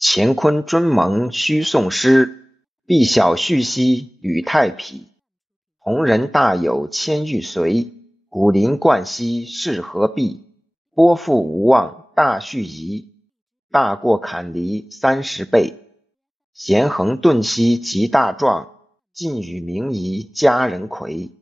乾坤尊蒙须诵诗，必晓续兮履太匹。同人大有千玉随，古灵冠兮是何必？波复无望大续疑，大过坎离三十倍。咸横顿兮极大壮，尽与明夷佳人魁。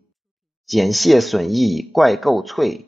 简谢损益怪构翠，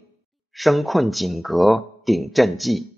生困锦阁顶阵计。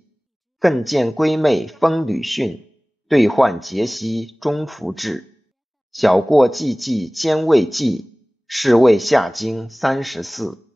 更见闺妹风吕逊，对换节兮终弗至。小过寂寂兼未济，是谓下经三十四。